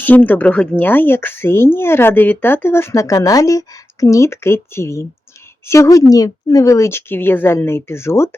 Всім доброго дня, я Ксенія, рада вітати вас на каналі Кніт Кет ТВ. Сьогодні невеличкий в'язальний епізод.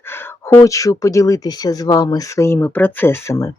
Хочу поділитися з вами своїми процесами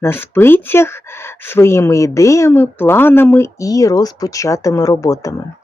на спицях, своїми ідеями, планами і розпочатими роботами.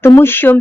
Тому що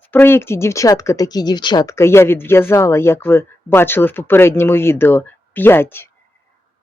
в проєкті Дівчатка такі дівчатка я відв'язала, як ви бачили в попередньому відео, 5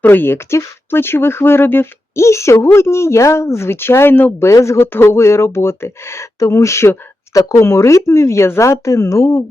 проєктів плечових виробів. І сьогодні я, звичайно, без готової роботи, тому що в такому ритмі в'язати ну,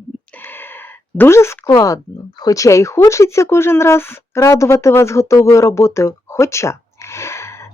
дуже складно. Хоча і хочеться кожен раз радувати вас готовою роботою. Хоча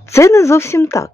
це не зовсім так.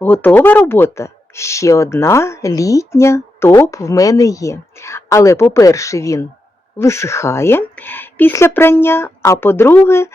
Готова робота ще одна літня топ в мене є. Але, по-перше, він висихає після прання, а по-друге,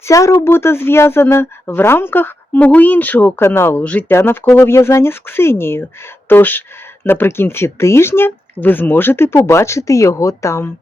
ця робота зв'язана в рамках мого іншого каналу Життя навколо в'язання з Ксенією. Тож наприкінці тижня ви зможете побачити його там.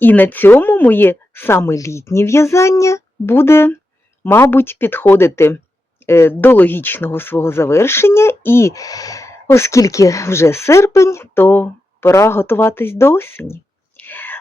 І на цьому моє саме літнє в'язання буде, мабуть, підходити е, до логічного свого завершення. І оскільки вже серпень, то пора готуватись до осені.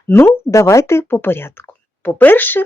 Ну, давайте по порядку. По-перше,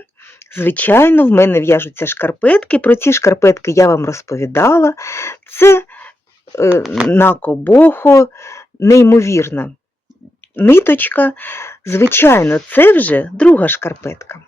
Звичайно, в мене в'яжуться шкарпетки. Про ці шкарпетки я вам розповідала. Це е, накобохо, неймовірна ниточка. Звичайно, це вже друга шкарпетка.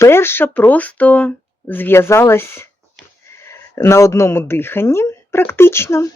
Перша просто зв'язалась на одному диханні, практично.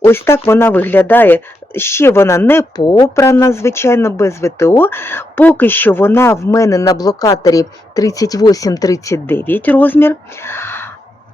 Ось так вона виглядає. Ще вона не попрана, звичайно, без ВТО. Поки що вона в мене на блокаторі 38-39 розмір.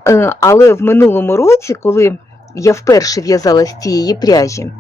Е, Але в минулому році, коли я вперше в'язала з цієї пряжі,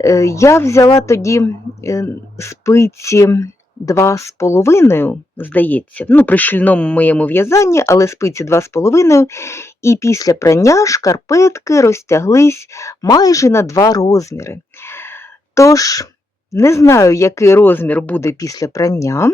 е, я взяла тоді е, спиці 2,5, здається, ну, при щільному моєму в'язанні, але спиці 2,5, і після прання шкарпетки розтяглись майже на два розміри. Тож, не знаю, який розмір буде після прання,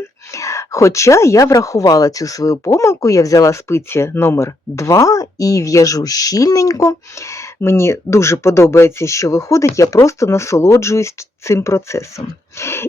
хоча я врахувала цю свою помилку, я взяла спиці номер 2 і в'яжу щільненько. Мені дуже подобається, що виходить, я просто насолоджуюсь цим процесом.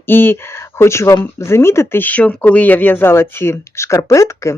І хочу вам замітити, що коли я в'язала ці шкарпетки,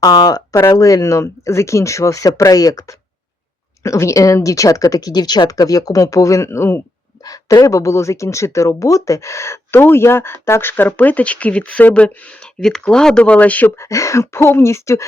а паралельно закінчувався проєкт е, дівчатка, такі дівчатка, в якому повин, ну, треба було закінчити роботи, то я так шкарпеточки від себе відкладувала, щоб повністю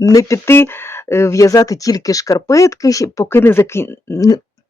не піти е, в'язати тільки шкарпетки, поки не закін...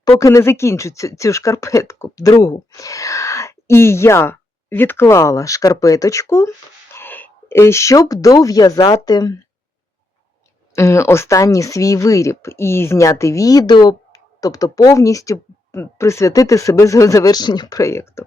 поки не закінчу цю, цю шкарпетку другу. І я відклала шкарпеточку, е, щоб дов'язати останній свій виріб і зняти відео, тобто повністю присвятити себе завершенню проєкту.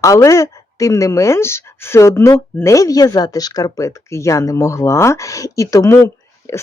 Але, тим не менш, все одно не в'язати шкарпетки я не могла, і тому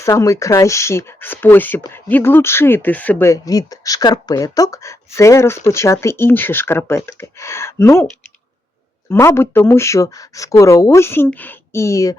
найкращий спосіб відлучити себе від шкарпеток це розпочати інші шкарпетки. Ну, Мабуть, тому що скоро осінь, і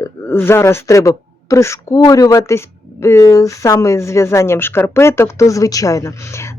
е, зараз треба прискорюватись е, саме з в'язанням шкарпеток, то звичайно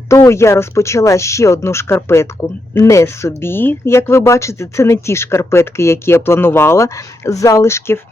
то я розпочала ще одну шкарпетку не собі, як ви бачите, це не ті шкарпетки, які я планувала з залишків.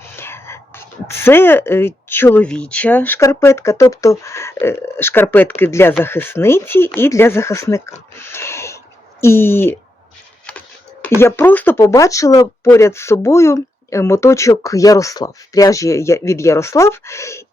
Це е, чоловіча шкарпетка, тобто е, шкарпетки для захисниці і для захисника. І я просто побачила поряд з собою Е, моточок Ярослав, пряжі від Ярослав,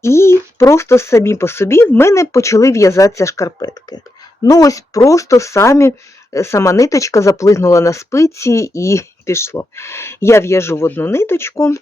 і просто самі по собі в мене почали в'язатися шкарпетки. Ну, ось просто самі, е, сама ниточка заплигнула на спиці і пішло. Я в'яжу в одну ниточку,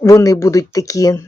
вони будуть такі. Е,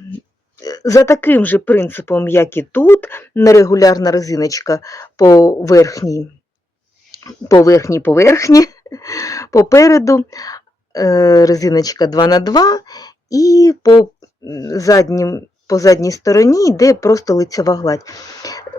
за таким же принципом, як і тут, нерегулярна резиночка по верхній, по верхній поверхні попереду, Е, резиночка 2х2, і по заднім, по задній стороні йде просто лицева гладь.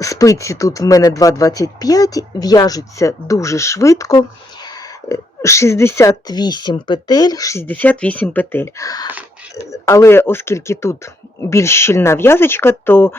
Спиці тут в мене 2,25, в'яжуться дуже швидко. 68 петель, 68 петель. але оскільки тут більш щільна в'язочка, то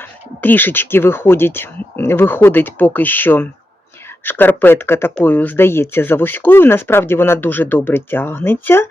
трішечки виходить, виходить поки що шкарпетка такою, здається, завузькою. Насправді вона дуже добре тягнеться,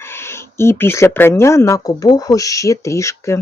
і після прання на кобохо ще трішки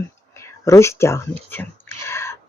розтягнеться.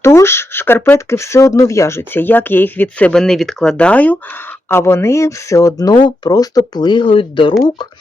Тож шкарпетки все одно в'яжуться, як я їх від себе не відкладаю, а вони все одно просто плигають до рук.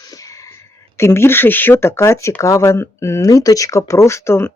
Тим більше, що така цікава ниточка, просто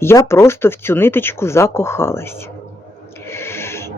я просто в цю ниточку закохалась.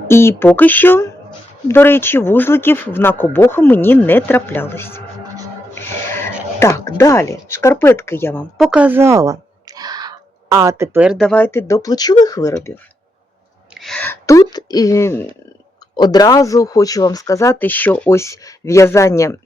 І поки що, до речі, вузликів в накобоху мені не траплялось. Так, далі, шкарпетки я вам показала. А тепер давайте до плечових виробів. Тут е, одразу хочу вам сказати, що ось в'язання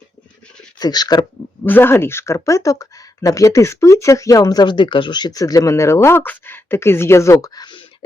цих шкарп... взагалі шкарпеток на п'яти спицях. Я вам завжди кажу, що це для мене релакс, такий зв'язок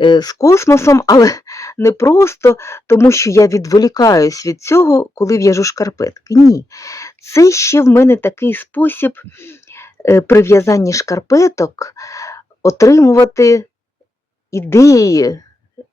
е, з космосом, але не просто тому, що я відволікаюсь від цього, коли в'яжу шкарпетки. Ні. Це ще в мене такий спосіб е, при в'язанні шкарпеток отримувати ідеї,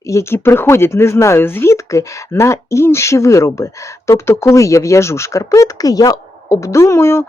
які приходять, не знаю звідки, на інші вироби. Тобто, коли я в'яжу шкарпетки, я обдумую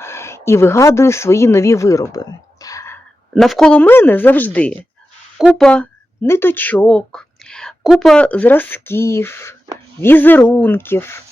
і вигадую свої нові вироби. Навколо мене завжди купа ниточок, купа зразків, візерунків,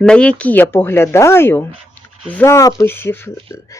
на які я поглядаю, записів.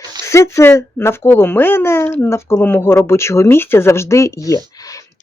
Все це навколо мене, навколо мого робочого місця завжди є.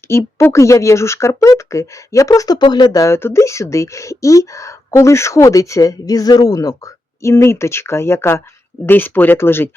І поки я в'яжу шкарпетки, я просто поглядаю туди-сюди, і коли сходиться візерунок і ниточка, яка десь поряд лежить,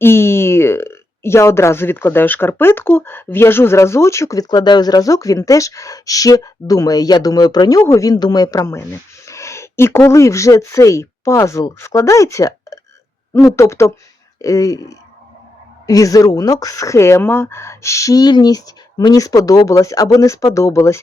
і я одразу відкладаю шкарпетку, в'яжу зразочок, відкладаю зразок, він теж ще думає. Я думаю про нього, він думає про мене. І коли вже цей пазл складається, ну тобто е, візерунок, схема, щільність мені сподобалась або не сподобалась,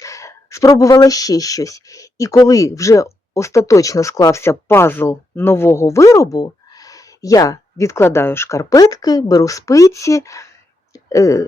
спробувала ще щось. І коли вже остаточно склався пазл нового виробу, я відкладаю шкарпетки, беру спиці, е,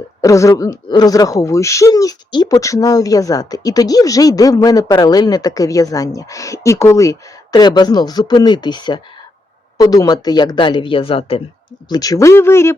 розраховую щільність і починаю в'язати. І тоді вже йде в мене паралельне таке в'язання. І коли треба знов зупинитися, подумати, як далі в'язати плечовий виріб,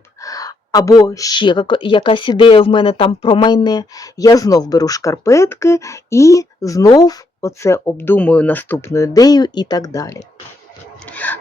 або ще якась ідея в мене там промайне, я знов беру шкарпетки і знов оце обдумую наступну ідею і так далі.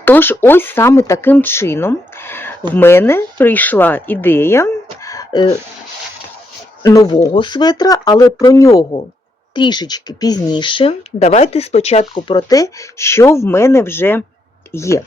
Тож, ось саме таким чином в мене прийшла ідея е, нового светра, але про нього трішечки пізніше. Давайте спочатку про те, що в мене вже є.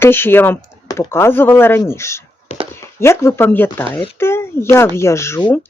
Те, що я вам показувала раніше. Як ви пам'ятаєте, я в'яжу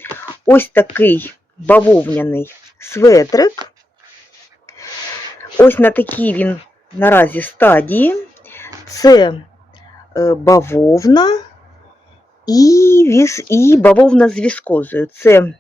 ось такий бавовняний светрик. Ось на такій він наразі стадії. Це е, бавовна і, віс, і бавовна з віскозою. Це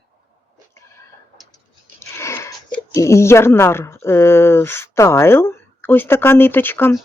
ярнар е, стайл, ось така ниточка.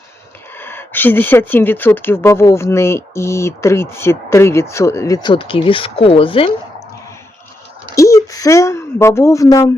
67% бавовни і 33% віскози. І це бавовна,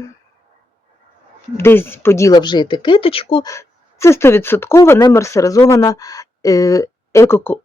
десь поділа вже етикеточку. Це 100% немерсеризована е,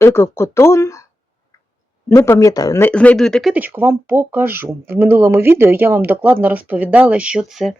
екокотон. Не пам'ятаю, знайду етикеточку, вам покажу. В минулому відео я вам докладно розповідала, що це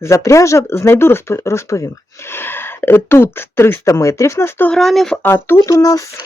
за пряжа. Знайду, розповім. Е, Тут 300 метрів на 100 грамів, а тут у нас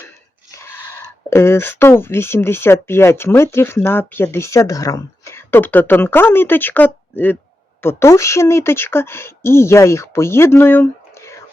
е, 185 метрів на 50 грам. Тобто тонка ниточка, е, потовща ниточка, і я їх поєдную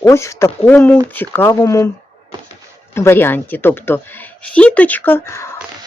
ось в такому цікавому варіанті. Тобто сіточка,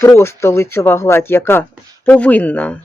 просто лицьова гладь, яка повинна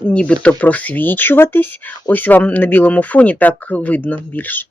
нібито просвічуватись. Ось вам на білому фоні так видно більше.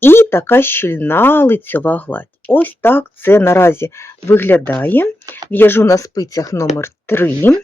І така щільна лицьова гладь. Ось так це наразі виглядає. В'яжу на спицях номер 3.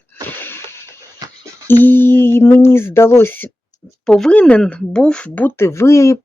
І мені здалось, повинен був бути виріб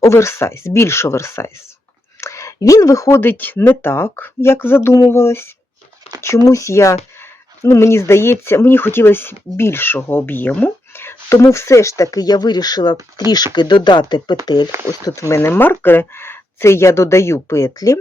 оверсайз, більш оверсайз. Він виходить не так, як задумувалось. чомусь я, ну, мені здається, мені хотілося більшого об'єму. Тому все ж таки я вирішила трішки додати петель. Ось тут в мене маркери. Це я додаю петлі.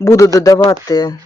Буду додавати,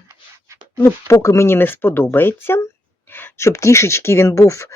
ну, поки мені не сподобається, щоб трішечки він був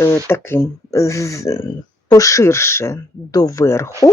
е, таким з, поширше доверху.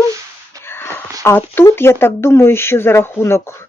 А тут, я так думаю, що за рахунок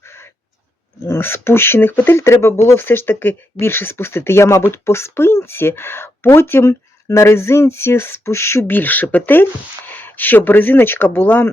спущених петель треба було все ж таки більше спустити. Я, мабуть, по спинці, потім на резинці спущу більше петель, щоб резиночка була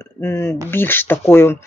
більш такою.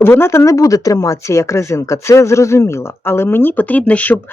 Вона там не буде триматися як резинка, це зрозуміло. Але мені потрібно, щоб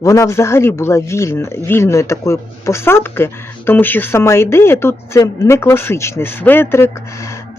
вона взагалі була вільна, вільної такої посадки, тому що сама ідея тут це не класичний светрик,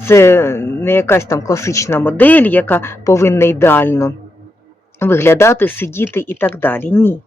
це не якась там класична модель, яка повинна ідеально виглядати, сидіти і так далі. Ні.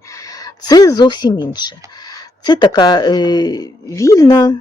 Це зовсім інше. Це така е, вільна,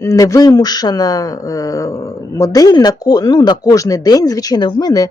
невимушена е, модель на, ко- ну, на кожний день. Звичайно, в мене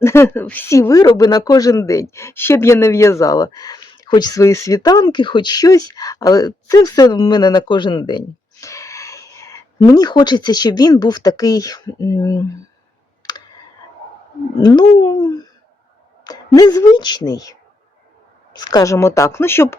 всі вироби на кожен день. Ще б я не в'язала. Хоч свої світанки, хоч щось, але це все в мене на кожен день. Мені хочеться, щоб він був такий, ну, незвичний, скажімо так, ну, щоб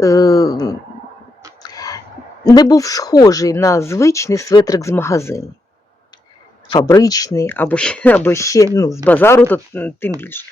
е, не був схожий на звичний светрик з магазину. Фабричний, або або ще ну, з базару, то тим більше.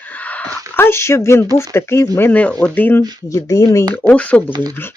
А щоб він був такий в мене один, єдиний, особливий.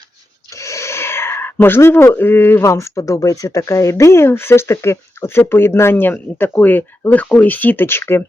Можливо, е, вам сподобається така ідея. Все ж таки, оце поєднання такої легкої сіточки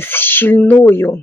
з щільною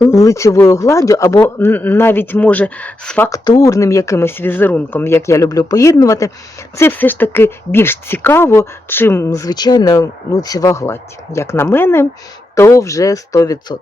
лицевою гладдю, або навіть, може, з фактурним якимось візерунком, як я люблю поєднувати, це все ж таки більш цікаво, чим звичайна лицева гладь. Як на мене, то вже 100%.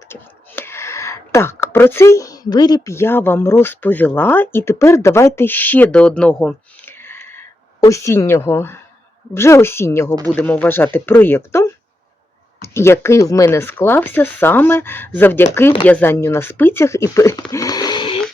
Так, про цей виріб я вам розповіла, і тепер давайте ще до одного осіннього, вже осіннього будемо вважати проєкту, який в мене склався саме завдяки в'язанню на спицях і,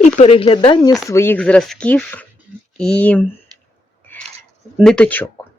і перегляданню своїх зразків і ниточок.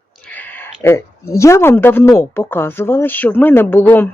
Е, Я вам давно показувала, що в мене було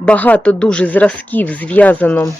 багато дуже зразків зв'язано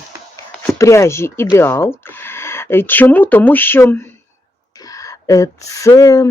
з пряжі ідеал. Е, Чому? Тому що е, це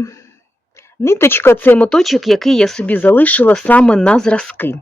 ниточка це моточок, який я собі залишила саме на зразки.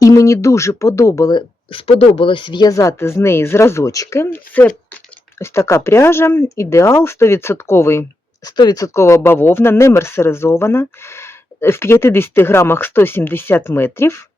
І мені дуже подобали, сподобалось в'язати з неї зразочки. Це ось така пряжа, ідеал 100%, 100% бавовна, не мерсеризована, в 50 грамах 170 метрів.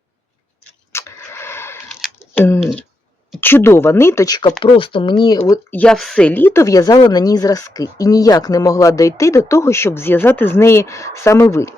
Чудова ниточка, просто мені от, я все літо в'язала на ній зразки і ніяк не могла дойти до того, щоб зв'язати з неї саме виріб.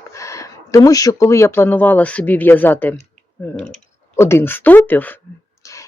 Тому що, коли я планувала собі в'язати один з топів,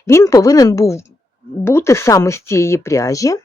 він повинен був бути саме з цієї пряжі,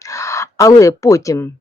але потім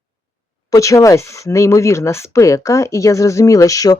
почалась неймовірна спека, і я зрозуміла, що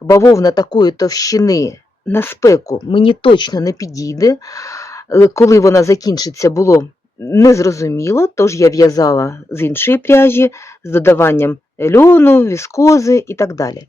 бавовна такої товщини на спеку мені точно не підійде. Е, Коли вона закінчиться, було незрозуміло, тож я в'язала з іншої пряжі, з додаванням льону, віскози і так далі.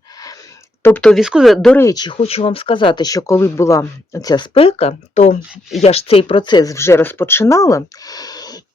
Тобто віскоза, до речі, хочу вам сказати, що коли була ця спека, то я ж цей процес вже розпочинала,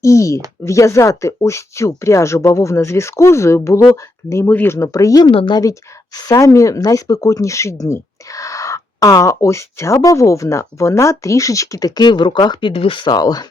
і в'язати ось цю пряжу бавовна з віскозою було неймовірно приємно навіть в самі найспекотніші дні. А ось ця бавовна, вона трішечки таки в руках підвисала.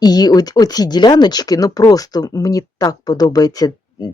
І оці діляночки, ну просто мені так подобається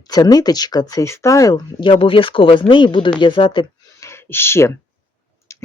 ця ниточка, цей стайл. Я обов'язково з неї буду в'язати ще.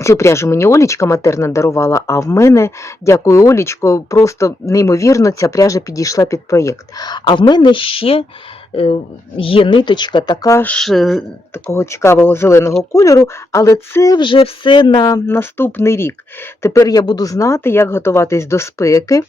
Цю пряжу мені Олічка матерна дарувала, а в мене, дякую, Олічко, просто неймовірно ця пряжа підійшла під проєкт. А в мене ще є ниточка така ж е, такого цікавого зеленого кольору, але це вже все на наступний рік. Тепер я буду знати, як готуватись до спеки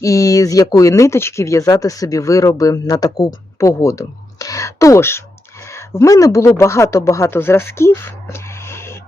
і з якої ниточки в'язати собі вироби на таку погоду. Тож, в мене було багато-багато зразків,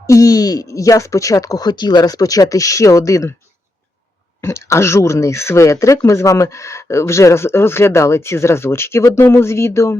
і я спочатку хотіла розпочати ще один ажурний светрик. Ми з вами е, вже розглядали ці зразочки в одному з відео.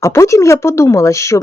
А потім я подумала, що,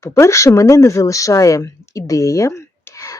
по-перше, мене не залишає ідея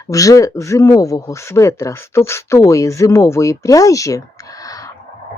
вже зимового светра з товстої зимової пряжі,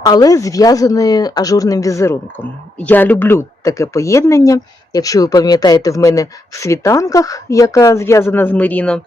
але зв'язаної ажурним візерунком. Я люблю таке поєднання. Якщо ви пам'ятаєте, в мене в світанках, яка зв'язана з Меріно,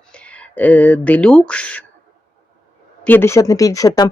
делюкс 50 на 50, там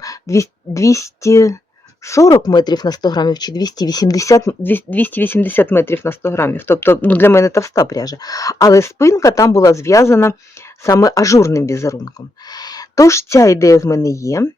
240 метрів на 100 грамів чи 280, 280 метрів на 100 грамів. Тобто ну, для мене товста пряжа. Але спинка там була зв'язана саме ажурним візерунком. Тож ця ідея в мене є.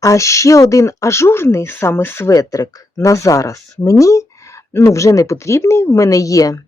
А ще один ажурний саме светрик на зараз мені ну, вже не потрібний. В мене є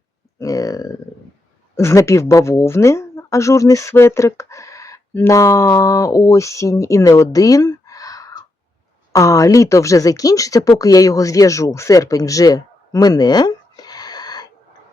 е, з напівбавовни ажурний светрик на осінь і не один. А літо вже закінчиться, поки я його зв'яжу, серпень вже мине,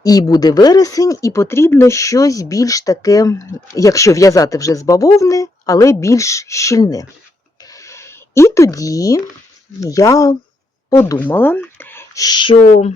і буде вересень, і потрібно щось більш таке, якщо в'язати вже з бавовни, але більш щільне. І тоді я подумала, що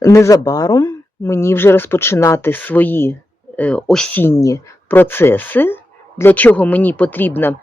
незабаром мені вже розпочинати свої е, осінні процеси, для чого мені потрібна,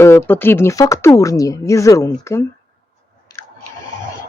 е, потрібні фактурні візерунки.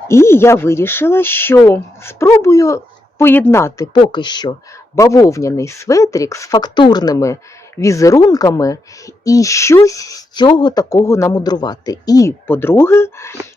І я вирішила, що спробую поєднати поки що бавовняний светрик з фактурними візерунками і щось з цього такого намудрувати. І, по-друге,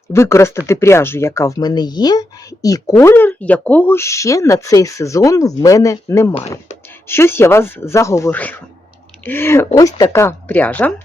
використати пряжу, яка в мене є, і колір, якого ще на цей сезон в мене немає. Щось я вас заговорила. Ось така пряжа.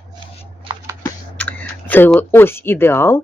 Це ось ідеал.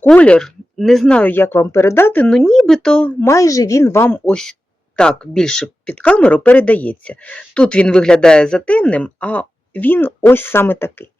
Колір, не знаю, як вам передати, але нібито майже він вам ось так більше під камеру передається. Тут він виглядає затемним, а він ось саме такий.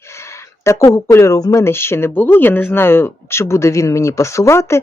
Такого кольору в мене ще не було. Я не знаю, чи буде він мені пасувати,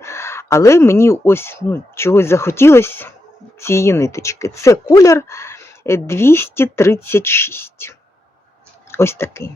але мені ось ну, чогось захотілося цієї ниточки. Це колір 236. Ось такий.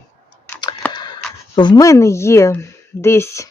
В мене є десь,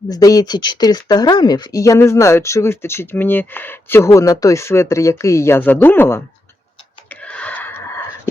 здається, 400 грамів, і я не знаю, чи вистачить мені цього на той светр, який я задумала.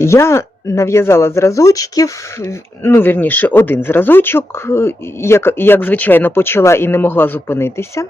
Я нав'язала зразочків, ну, вірніше, один зразочок, як, як звичайно, почала і не могла зупинитися,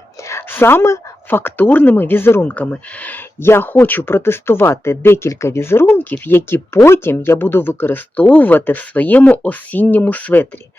саме фактурними візерунками. Я хочу протестувати декілька візерунків, які потім я буду використовувати в своєму осінньому светрі.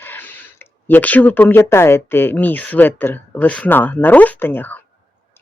Якщо ви пам'ятаєте мій светр весна на розстанях,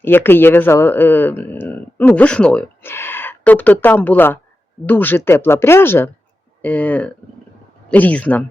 який я в'язала е, ну, весною, тобто там була дуже тепла пряжа е, різна.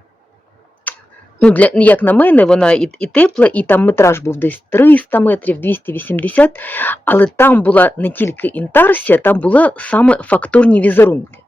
Ну, для, як на мене, вона і, і тепла, і там метраж був десь 300 метрів, 280, але там була не тільки інтарсія, там були саме фактурні візерунки.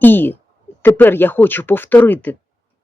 І тепер я хочу повторити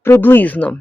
приблизно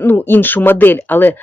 ну, іншу модель, але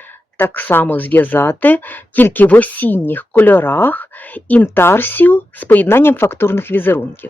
так само зв'язати, тільки в осінніх кольорах інтарсію з поєднанням фактурних візерунків.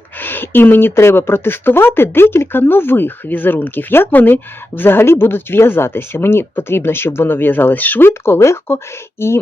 І мені треба протестувати декілька нових візерунків, як вони взагалі будуть в'язатися. Мені потрібно, щоб воно в'язалось швидко, легко, і...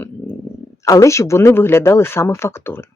але щоб вони виглядали саме фактурно.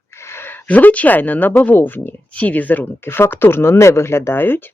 Звичайно, на бавовні ці візерунки фактурно не виглядають,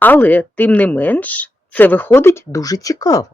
але, тим не менш, це виходить дуже цікаво.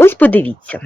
Ось подивіться,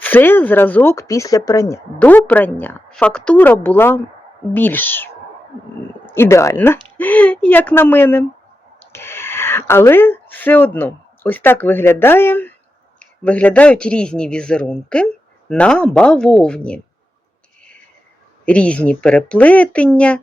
це зразок після прання. До прання фактура була більш ідеальна, як на мене. Але все одно, ось так виглядає, виглядають різні візерунки на бавовні. Різні переплетення,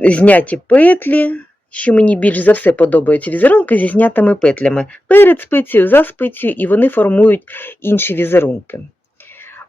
зняті петлі, що мені більш за все подобаються візерунки зі знятими петлями перед спицею, за спицею, і вони формують інші візерунки.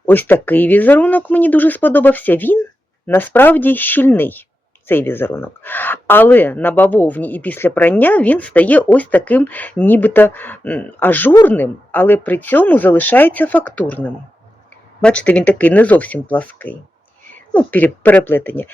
Ось такий візерунок мені дуже сподобався. Він насправді щільний, цей візерунок. Але на бавовні і після прання він стає ось таким нібито ажурним, але при цьому залишається фактурним. Бачите, він такий не зовсім плаский. Ну, переплетення.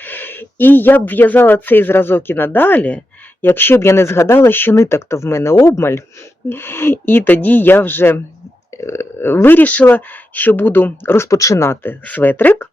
І я б в'язала цей зразок і надалі, якщо б я не згадала, що ниток то в мене обмаль, і тоді я вже е, вирішила, що буду розпочинати светрик,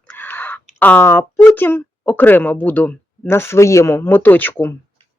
а потім окремо буду на своєму моточку,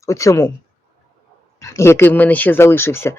оцьому, який в мене ще залишився,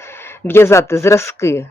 в'язати зразки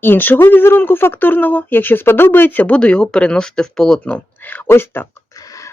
іншого візерунку фактурного. Якщо сподобається, буду його переносити в полотно. Ось так.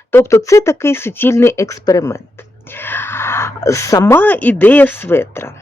Тобто це такий суцільний експеримент. Сама ідея светра.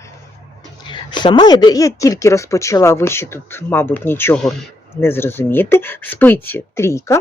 Сама ідея, я тільки розпочала, ви ще тут, мабуть, нічого не зрозумієте. Спиці трійка.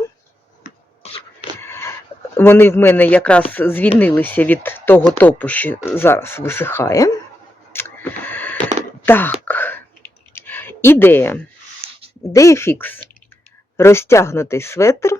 Вони в мене якраз звільнилися від того топу, що зараз висихає. Так, ідея. Ідея фікс. Розтягнутий светр.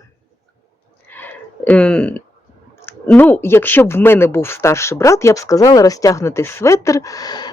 Ну, якщо б в мене був старший брат, я б сказала розтягнутий светр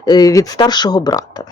е, від старшого брата.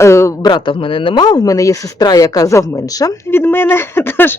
Е, Брата в мене нема, в мене є сестра, яка завменша від мене, тож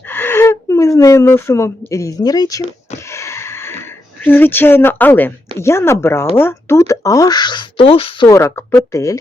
ми з нею носимо різні речі. Звичайно, але я набрала тут аж 140 петель,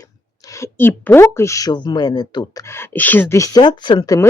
і поки що в мене тут 60 см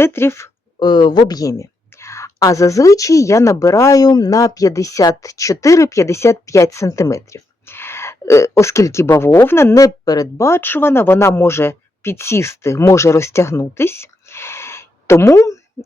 в об'ємі. А зазвичай я набираю на 54-55 см. Е, Оскільки бавовна непередбачувана, вона може підсісти, може розтягнутись. Тому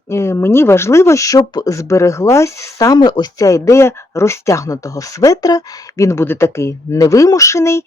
мені важливо, щоб збереглась саме ось ця ідея розтягнутого светра. Він буде такий невимушений,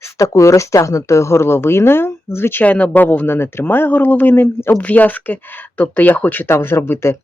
з такою розтягнутою горловиною. Звичайно, бавовна не тримає горловини обв'язки. Тобто я хочу там зробити,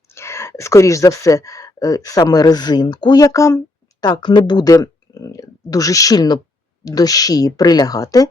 скоріш за все, е, саме резинку, яка так не буде дуже щільно до шиї прилягати,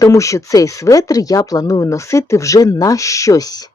тому що цей светр я планую носити вже на щось.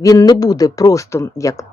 Він не буде просто як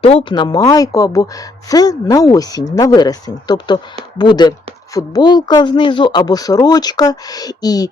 топ на майку, або це на осінь, на вересень. Тобто буде футболка знизу або сорочка і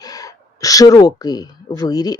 широкий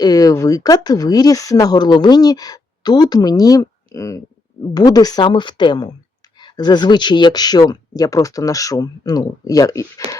е, викат, виріс на горловині. Тут мені буде саме в тему. Зазвичай, якщо я просто ношу ну, я,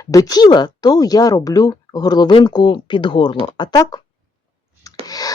до тіла, то я роблю горловинку під горло. А так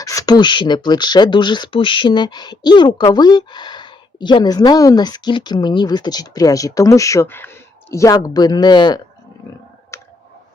спущене плече, дуже спущене, і рукави, я не знаю, наскільки мені вистачить пряжі, тому що як би не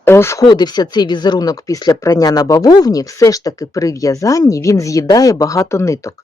розходився цей візерунок після прання на бавовні, все ж таки при в'язанні він з'їдає багато ниток,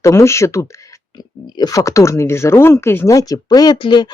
тому що тут фактурні візерунки, зняті петлі,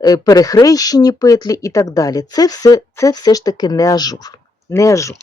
е, перехрещені петлі і так далі. Це все, це все ж таки не ажур. Не ажур.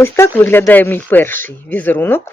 Ось так виглядає мій перший візерунок.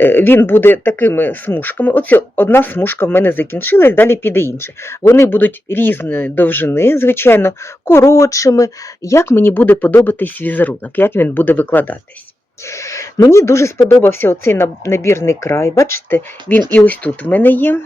Е, Він буде такими смужками. Оце одна смужка в мене закінчилась, далі піде інша. Вони будуть різної довжини, звичайно, коротшими, як мені буде подобатись візерунок, як він буде викладатись. Мені дуже сподобався оцей набірний край. Бачите, він і ось тут в мене є.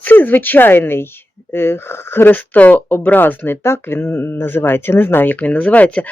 Це звичайний е, хрестообразний, так він називається, не знаю, як він називається.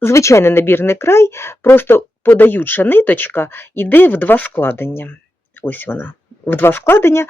Звичайний набірний край, просто подаюча ниточка йде в два складення. Ось вона, в два складення,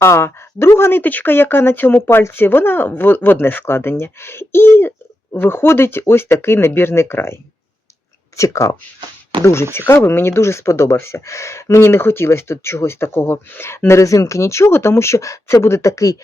а друга ниточка, яка на цьому пальці, вона в одне складення. І виходить ось такий набірний край. Цікаво. Дуже цікавий, мені дуже сподобався. Мені не хотілося тут чогось такого не резинки, нічого, тому що це буде такий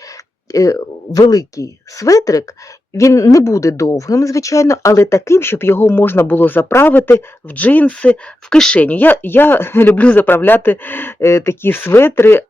е, великий светрик. Він не буде довгим, звичайно, але таким, щоб його можна було заправити в джинси, в кишеню. Я, я люблю заправляти е, такі светри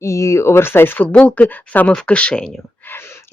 і оверсайз футболки саме в кишеню.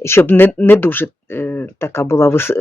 Щоб не, не дуже е, така була вис,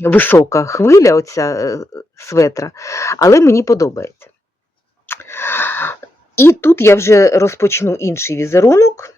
висока хвиля оця е, светра, але мені подобається. І тут я вже розпочну інший візерунок.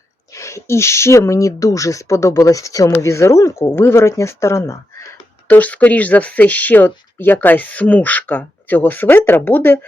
І ще мені дуже сподобалась в цьому візерунку виворотня сторона. Тож, скоріш за все, ще от якась смужка цього светра буде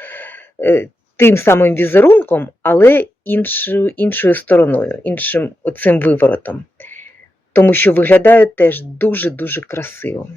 е, тим самим візерунком, але іншою, іншою стороною, іншим оцим виворотом. Тому що виглядає теж дуже-дуже красиво.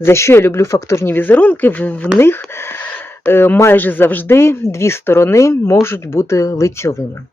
За що я люблю фактурні візерунки, в, них е, майже завжди дві сторони можуть бути лицьовими.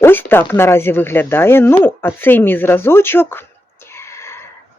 Ось так наразі виглядає. Ну, а цей мій зразочок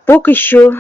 поки що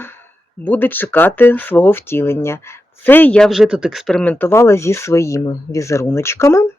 буде чекати свого втілення. Це я вже тут експериментувала зі своїми візеруночками.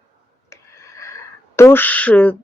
Тож, е,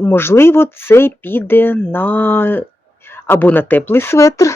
можливо, це піде на або на теплий светр,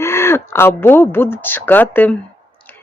або буде чекати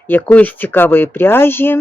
якоїсь цікавої пряжі,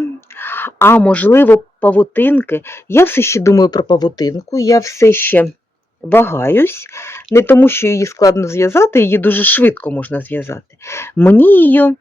а можливо, павутинки. Я все ще думаю про павутинку, я все ще вагаюсь, не тому, що її складно зв'язати, її дуже швидко можна зв'язати. Мені її,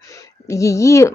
її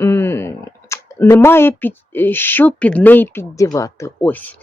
немає під, е, що під неї піддівати. Ось.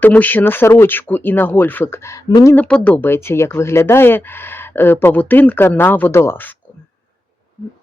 Тому що на сорочку і на гольфик мені не подобається, як виглядає е, павутинка на водолазку.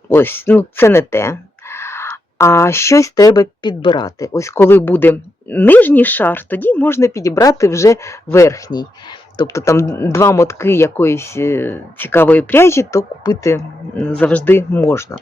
Ось, ну це не те. А щось треба підбирати. Ось коли буде нижній шар, тоді можна підібрати вже верхній. Тобто там два мотки якоїсь е, цікавої пряжі, то купити завжди можна.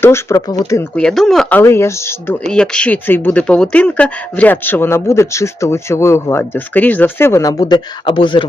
Тож про павутинку я думаю, але я ж, якщо це і буде павутинка, вряд чи вона буде чисто лицевою гладдю. Скоріш за все, вона буде або з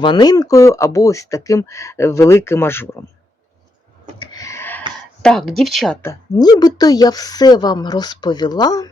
або ось таким е, великим ажуром. Так, дівчата, нібито я все вам розповіла,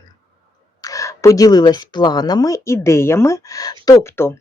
поділилась планами, ідеями. Тобто,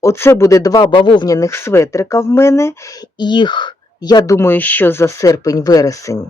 оце буде два бавовняних светрика в мене. Їх, я думаю, що за серпень-вересень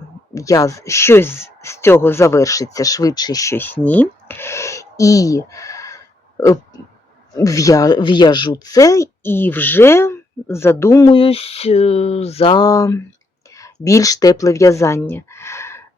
я щось з цього завершиться, швидше щось ні. І е, в'яжу це і вже задумуюсь е, за більш тепле в'язання.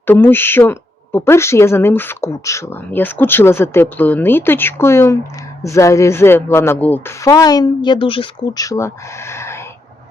Тому що, по-перше, я за ним скучила. Я скучила за теплою ниточкою, за Alize Lana Gold Fine я дуже скучила.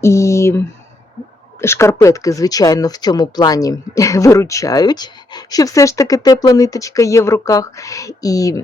І шкарпетки, звичайно, в цьому плані виручають, що все ж таки тепла ниточка є в руках. І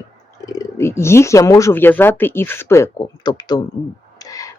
е, їх я можу в'язати і в спеку. Тобто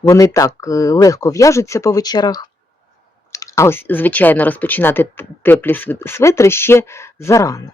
вони так е, легко в'яжуться по вечорах. А ось, звичайно, розпочинати теплі светри ще зарано.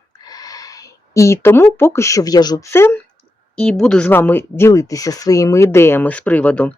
І тому поки що в'яжу це і буду з вами ділитися своїми ідеями з приводу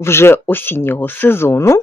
вже осіннього сезону.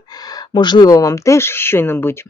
Можливо, вам теж щось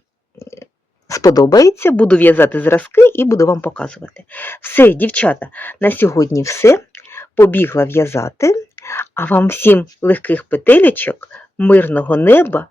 сподобається. Буду в'язати зразки і буду вам показувати. Все, дівчата, на сьогодні все. Побігла в'язати. А вам всім легких петелечок, мирного неба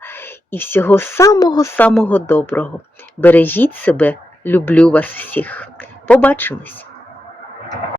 і всього самого-самого доброго. Бережіть себе, люблю вас всіх. Побачимось!